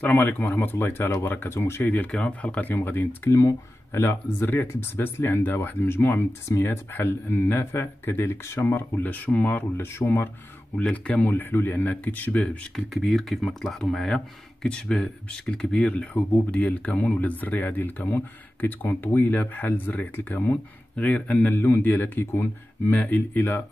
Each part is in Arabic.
السلام عليكم ورحمة الله تعالى وبركاته. مشاهدي الكرام في حلقة اليوم غادي نتكلموا على زريعة البسباس اللي عندها واحد المجموعة من التسميات بحال النافع كذلك الشمر ولا الشمار ولا الشومر ولا الكامون الحلو لأن كيتشبه بشكل كبير كيف ما كتلاحظوا معايا كيتشبه بشكل كبير الحبوب ديال الكمون ولا الزريعة ديال الكمون. كتكون طويلة بحال زريعة الكمون غير أن اللون ديالها كيكون مائل إلى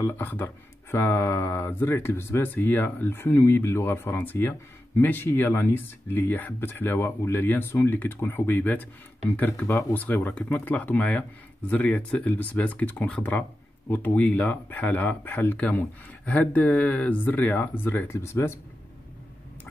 الأخضر. فزريعة البسباس هي الفنوي باللغة الفرنسية. ماشي هي لانيس اللي هي حبه حلاوة ولا اليانسون اللي كتكون حبيبات مكركبة وصغيرة. كيف ما كتلاحظوا معايا زريعه البسباس كتكون خضراء وطويلة بحالها بحال الكمون هاد الزريعة زريعة البسباس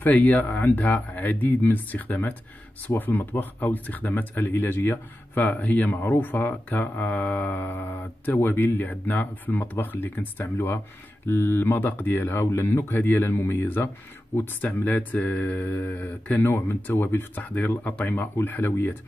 فهي عندها عديد من الاستخدامات سواء في المطبخ أو الاستخدامات العلاجية. فهي معروفة كالتوابل اللي عندنا في المطبخ اللي كنستعملوها المذاق ديالها ولا النكهة ديالها المميزة وتستعملات آه، كنوع من التوابل في تحضير الأطعمة والحلويات.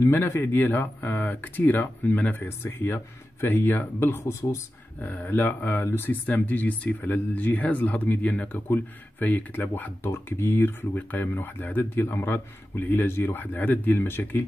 المنافع ديالها آه، كثيرة المنافع الصحية فهي بالخصوص آه، على le système digestif على الجهاز الهضمي ديالنا ككل فهي كتلعب واحد الدور كبير في الوقاية من واحد العدد ديال الأمراض والعلاج ديال واحد العدد ديال المشاكل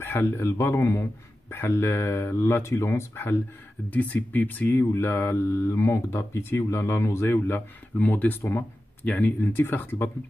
بحال ال ballonnement. بحال la flatulence بحال ال dyspepsie ولا ال manque d'appétit ولا la nausée ولا ال maux d'estomac. يعني الانتفاخ البطن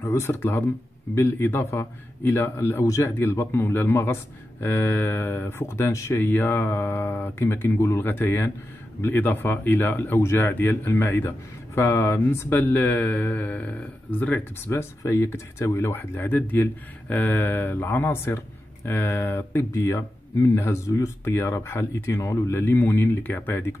عسرة الهضم بالإضافة إلى الأوجاع ديال البطن ولا المغص آه، فقدان الشهية كما كنقولوا الغثيان بالإضافة إلى الأوجاع ديال المعدة. فبالنسبة لزريعة البسباس فهي كتحتوي على واحد العدد ديال آه، العناصر الطبية آه، منها الزيوت الطيارة بحال الأنيثول ولا الليمونين اللي كيعطي هذيك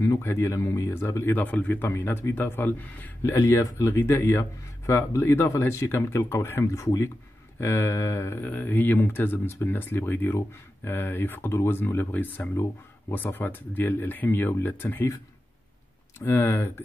النكهه ديالها المميزة بالإضافة للفيتامينات بالإضافة للألياف الغذائية. فبالإضافة لهذا الشيء كامل كنلقاو الحمض الفوليك. آه هي ممتازة بالنسبة للناس اللي بغا يديروا آه يفقدوا الوزن ولا بغا يستعملوا وصفات ديال الحمية ولا التنحيف.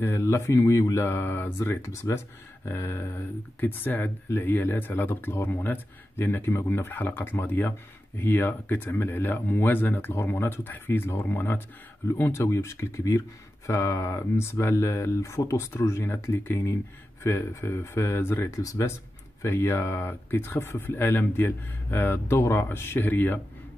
le fenouil ولا زريعه البسباس آه كتساعد العيالات على ضبط الهرمونات لأن كما قلنا في الحلقات الماضية هي كتعمل على موازنة الهرمونات وتحفيز الهرمونات الأنثوية بشكل كبير. فبالنسبة للفوتوستروجينات اللي كاينين في في, في زريعه البسباس فهي كتخفف الألم ديال آه، الدورة الشهرية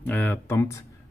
آه، آه،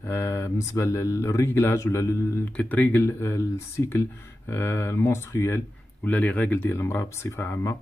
بالنسبة للريغلاج ولا كتريغل السيكل ال menstruel ولا les règles ديال المرأة بصفة عامة.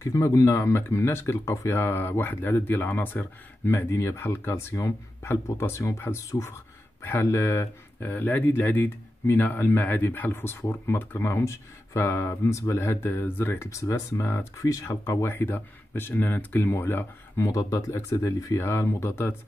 كيف ما قلنا ما كملناش كتلقاو فيها واحد العدد ديال العناصر المعدنية بحال الكالسيوم بحال البوتاسيوم بحال السفر بحال آه، العديد العديد من المعادن بحال الفوسفور ما ذكرناهمش. فبالنسبة لهاد زريعه البسباس ما تكفيش حلقة واحدة باش أننا نتكلموا على مضادات الأكسدة اللي فيها المضادات آه،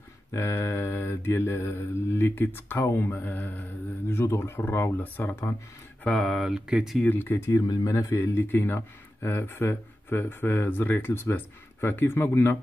ديال اللي كتقاوم آه، الجذور الحرة ولا السرطان. فالكثير الكثير من المنافع اللي كاينة في في, في زريعه البسباس فكيف ما قلنا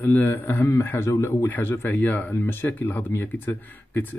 اهم حاجة ولا أول حاجة فهي المشاكل الهضمية كت كت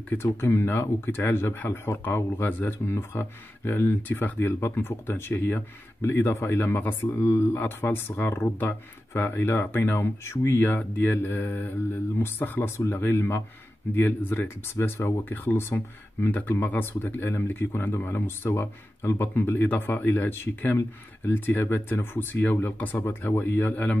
كتوقي منها وكتعالجها بحال الحرقة والغازات والنفخة الانتفاخ ديال البطن فقدان الشهية بالإضافة إلى مغص الأطفال الصغار الرضع فإلا عطيناهم شوية ديال آه، المستخلص ولا غير الماء ديال زريعة البسباس فهو كيخلصهم من داك المغص وداك الألم اللي كيكون عندهم على مستوى البطن بالإضافة إلى هذا الشيء كامل الالتهابات التنفسية ولا القصبات الهوائية الألم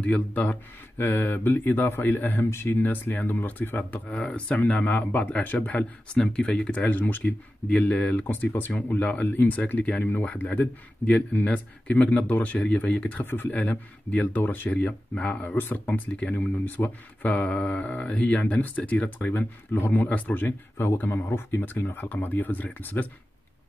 ديال الظهر. آه بالإضافة إلى أهم شيء الناس اللي عندهم الارتفاع الضغط. آه استعملناها مع بعض الأعشاب بحال سنا مكي فهي كتعالج المشكل ديال ال constipation ولا الإمساك اللي كيعاني منه واحد العدد ديال الناس. كما قلنا الدورة الشهرية فهي كتخفف الألم ديال الدورة الشهرية مع عسر الطمث اللي كيعانيو منه النسوة. فهي عندها نفس التاثيرات تقريبا الهرمون الأستروجين فهو كما معروف كما تكلمنا في الحلقة الماضيه في زريعه البسباس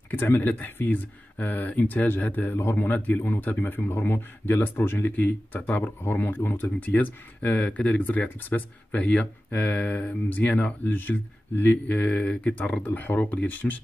كتعمل على تحفيز آه إنتاج هاد الهرمونات ديال الأنوثة بما فيهم الهرمون ديال الأستروجين اللي كيعتبر هرمون الأنوثة بامتياز. آه كذلك زريعه البسباس فهي آه مزيانة للجلد اللي كيتعرض للحروق ديال الشمس.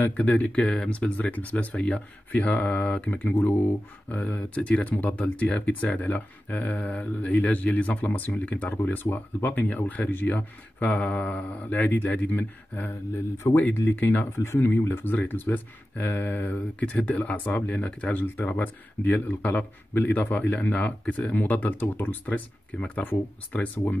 كذلك آه بالنسبة لزريعه البسباس فهي فيها آه كما كنقولوا آه تأثيرات مضادة للالتهاب كتساعد على آه العلاج ديال les inflammations اللي كنتعرضوا لها سواء الباطنية أو الخارجية. فالعديد العديد من آه الفوائد اللي كاينة في ال fenouil ولا في زريعه البسباس آه كتهدئ الأعصاب لانها كتعالج الاضطرابات ديال القلق بالإضافة إلى أنها مضادة للتوتر ال stress. كما كتعرفوا ال stress هو من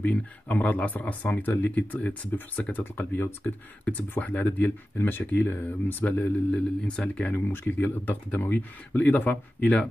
بين أمراض العصر الصامتة اللي كتسبب في السكتات القلبية وكتسبب في واحد العدد ديال المشاكل بالنسبة للإنسان اللي كيعاني من مشكل ديال الضغط الدموي بالإضافة إلى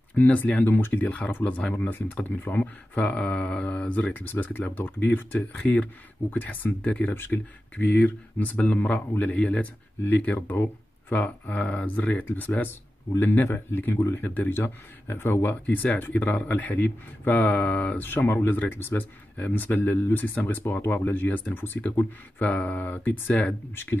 الناس اللي عندهم مشكل ديال الخرف ولا الزهايمر الناس اللي متقدمين في العمر فزريعه البسباس كتلعب دور كبير في التأخير وكتحسن الذاكرة بشكل كبير بالنسبة للمرأة ولا العيالات اللي كيرضعوا فزريعه البسباس ولا النفع اللي كنقولوا حنا بالدارجة فهو كيساعد في إدرار الحليب. فالشمر ولا زريعه البسباس بالنسبة ل le système respiratoire ولا الجهاز التنفسي ككل فكيتساعد بشكل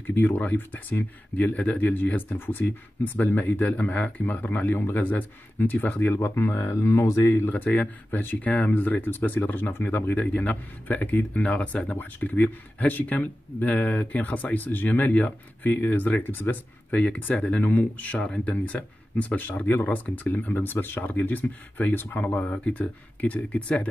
كبير ورهيب في التحسين ديال الأداء ديال الجهاز التنفسي. بالنسبة للمعده الأمعاء كما هضرنا عليهم الغازات الانتفاخ ديال البطن ال nausée الغثيان فهاد الشيء كامل زريعه البسباس إلا درجنا في النظام الغذائي ديالنا فأكيد أنها غتساعدنا بواحد الشكل كبير. هاد الشيء كامل آه، كاين خصائص جمالية في زريعه البسباس فهي كتساعد على نمو الشعر عند النساء. بالنسبة للشعر ديال الراس كنتكلم أما بالنسبة للشعر ديال الجسم فهي سبحان الله كيت كيت كتساعد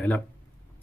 على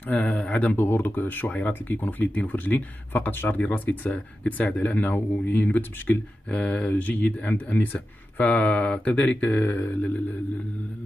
آه عدم ظهور دوك الشعيرات اللي كيكونوا في اليدين وفي الرجلين. فقط الشعر ديال الراس كيتساعد على أنه ينبت بشكل آه جيد عند النساء. فكذلك آه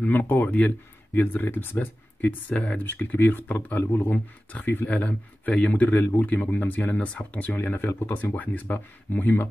المنقوع ديال ديال زريعة البسباس كيتساعد بشكل كبير في طرد البلغم تخفيف الآلام. فهي مدره للبول كما قلنا مزيان الناس صحاب ال tension لأن فيها البوتاسيوم بواحد النسبة مهمة. آه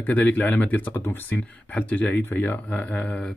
كذلك العلامات ديال التقدم في السن بحال التجاعيد فهي آه آه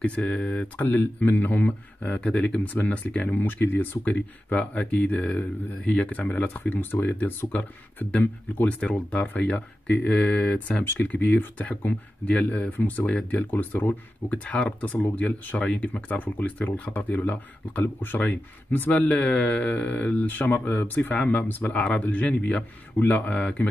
كتقلل منهم آه كذلك بالنسبة للناس اللي كانوا مشكل ديال السكري. فأكيد آه هي كتعمل على تخفيض المستويات ديال السكر في الدم الكوليسترول الضار فهي آه تساهم بشكل كبير في التحكم ديال آه في المستويات ديال الكوليسترول وكتحارب التصلب ديال الشرايين كيف ما كتعرفوا الكوليسترول الخطر ديالو على القلب والشرايين. بالنسبة للشمر آه بصفة عامة بالنسبة للأعراض الجانبية ولا آه كما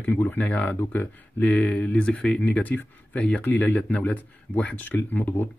كنقولوا حنايا دوك les les effets négatifs فهي قليلة إلا تناولت بواحد الشكل مضبوط.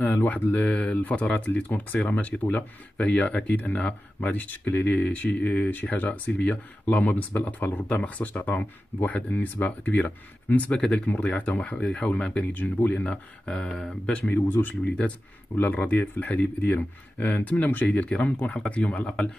آه، لواحد الفترات اللي تكون قصيرة ماشي طويله فهي أكيد أنها ما غاديش تشكل لي شي شي حاجة سلبية. اللهم بالنسبة للأطفال الرضع ما خصهاش تعطاهم بواحد النسبة كبيرة. بالنسبة كذلك المرضعات هم يحاول ما امكن يتجنبوا لأن آه، باش ما يدوزوش الوليدات ولا الرضيع في الحليب ديالهم. آه، نتمنى مشاهدي الكرام نكون حلقة اليوم على الأقل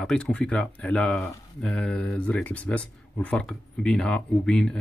أعطيتكم فكرة على زريعه البسباس والفرق بينها وبين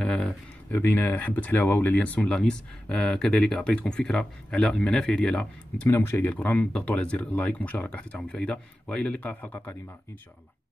بين حبة حلاوة ولا اليانسون l'anis. آه كذلك أعطيتكم فكرة على المنافع ديالها. نتمنى مشاهدي الكرام ضغطوا على زر ال like مشاركة حتى تعم الفائدة. وإلى اللقاء في حلقة قادمة إن شاء الله.